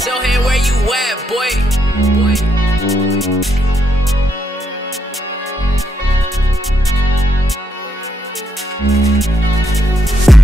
Tell him where you at, boy. boy.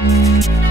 Thank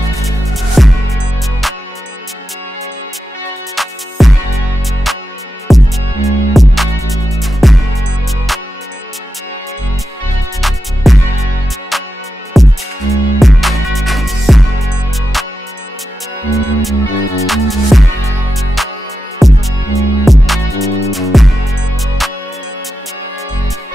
Tell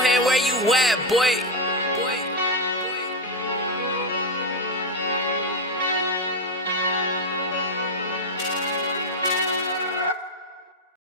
him where you at, boy.